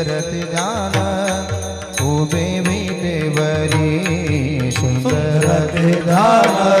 सुंदरत जान उभे विटेवरी सुंदरत ધાન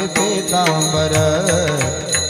में तांबर।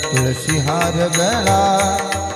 तुलसी हार गणा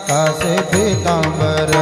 कासे पीताम्बर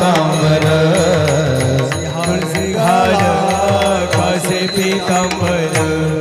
तांबर। तुलसी हार कासे पीताम्बर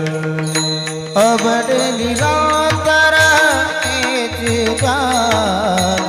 અબડ નિરાતર એ જાન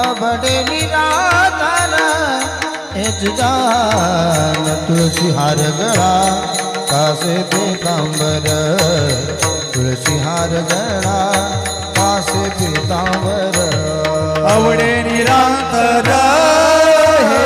અબડ નિરાતર એ જાન તુલસી હાર ગળા કાસે પીતાંબર તુલસી હાર ગળા કાસે પીતાંબર આવડે નિરાંતર હે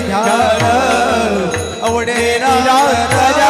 ધ્યાન આવડે નિરાંતર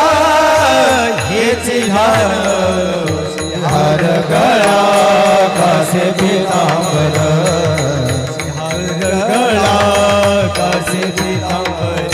હે ધ્યાન गळा कासे पितांबर. गळा कासे पितांबर.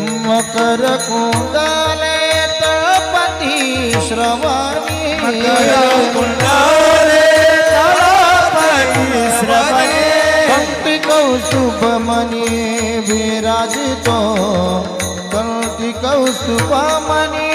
मकर कुंडले तळपती श्रवणी. मकर कुंडले तळपती श्रवणी. भक्ती कौस्तुभ मनी विराजितो. कौस्तुभ मनी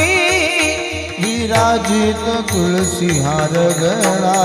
तो तुलसीहार गणा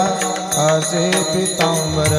आसे पीताम्बर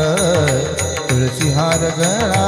तुलसीहार गणा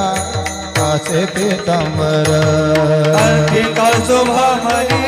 आसे पीताम्बर शोभा मने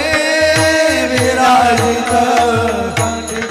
विराजित।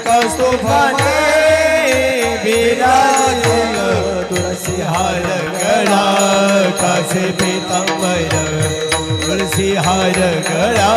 का शोभा मने विराजित। तुलसीहार गणा कासे पीताम्बर तुलसीहार गणा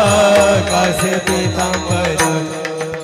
कासे पीताम्बर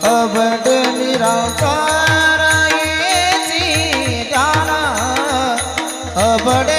अवड निराकार ये गान अवड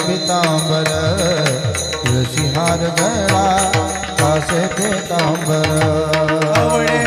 पिताम्बर तुलसी हार गणा पिताम्बर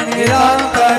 निराकार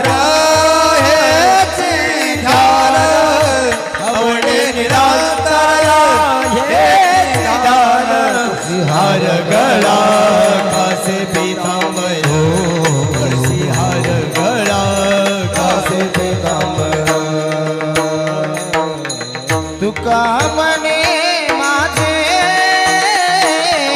বাবা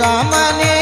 दामने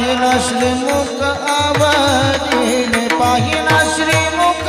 पाहिला श्रीमुख आवडीने पाहिना श्रीमुख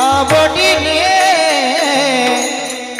आवडीने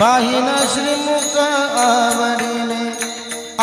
आवड़ी ने आवडीने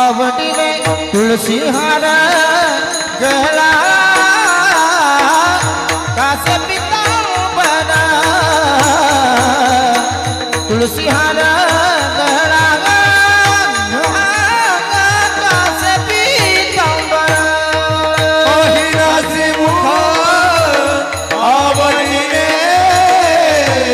आवडीने तुलसी हार गळा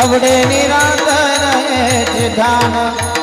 अवडे निरांतर है ध्यान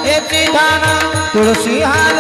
हेचे ध्यान तुलसी हार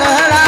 गळा